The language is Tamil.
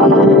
you